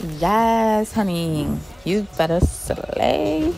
Yes, honey. You better slay.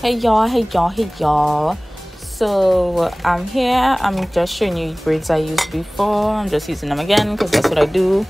Hey y'all, hey y'all, hey y'all. So I'm here. I'm just showing you braids I used before. I'm just using them again because that's what I do.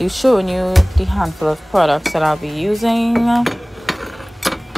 I'm showing you the handful of products that I'll be using.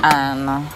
And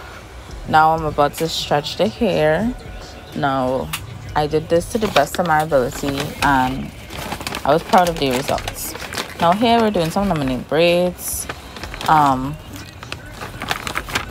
now I'm about to stretch the hair. Now I did this to the best of my ability and I was proud of the results. Now here we're doing some lemonade braids. Um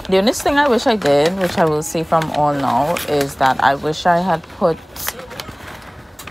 the only thing I wish I did, which I will see from all now, is that I wish I had put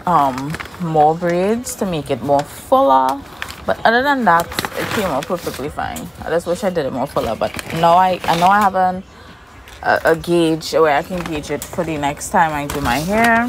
um, more braids to make it more fuller. But other than that, it came out perfectly fine. I just wish I did it more fuller. But now I, I know I have an, a, a gauge where I can gauge it for the next time I do my hair.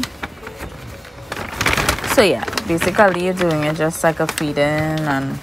So yeah, basically you're doing it just like a feed in and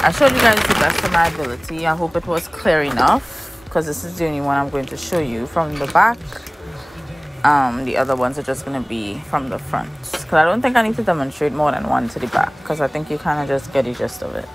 I showed you guys the best of my ability. I hope it was clear enough because this is the only one I'm going to show you from the back um the other ones are just going to be from the front because I don't think I need to demonstrate more than one to the back because I think you kind of just get the gist of it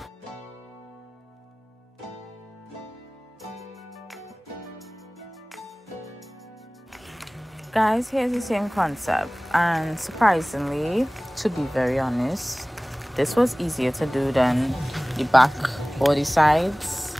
guys here's the same concept and surprisingly to be very honest this was easier to do than the back or the sides.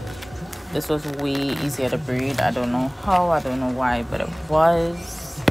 This was way easier to braid i don't know how i don't know why but it was.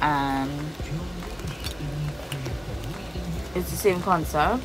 And it's the same concept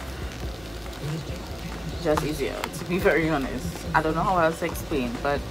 just easier to be very honest. I don't know how else to explain but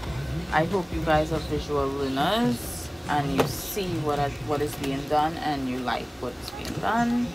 i hope you guys are visual learners and you see what what is being done and you like what's being done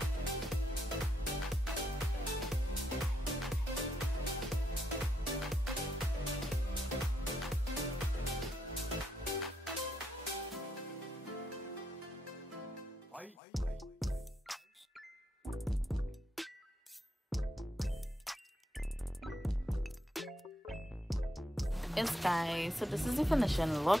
yes guys so this is the finishing look.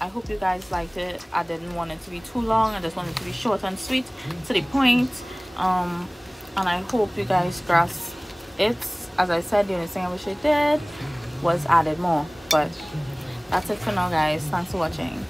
I hope you guys liked it. I didn't want it to be too long. I just wanted to be short and sweet to the point. Um and i hope you guys grasp it. As i said the only thing i wish i did was added more. But that's it for now guys. Thanks for watching